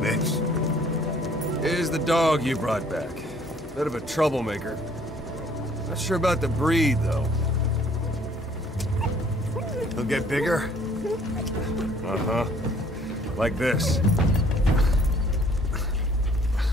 mitch Here's the dog you brought back. Bit of a troublemaker. Not sure about the breed, though. He'll get bigger? Uh-huh. Like this.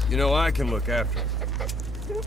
You know, I can look after him.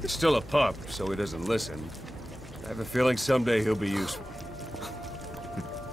He's still a pup, so he doesn't listen. I have a feeling someday he'll be useful.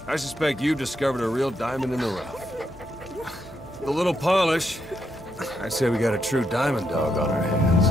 I suspect you discovered a real diamond in the rough. The little polish, I'd say we got a true diamond dog on our hands.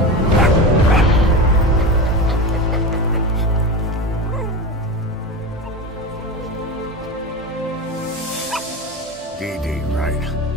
DD, right?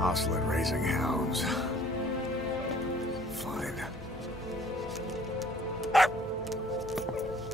At raising hounds. Fine.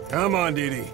Come on, Dee.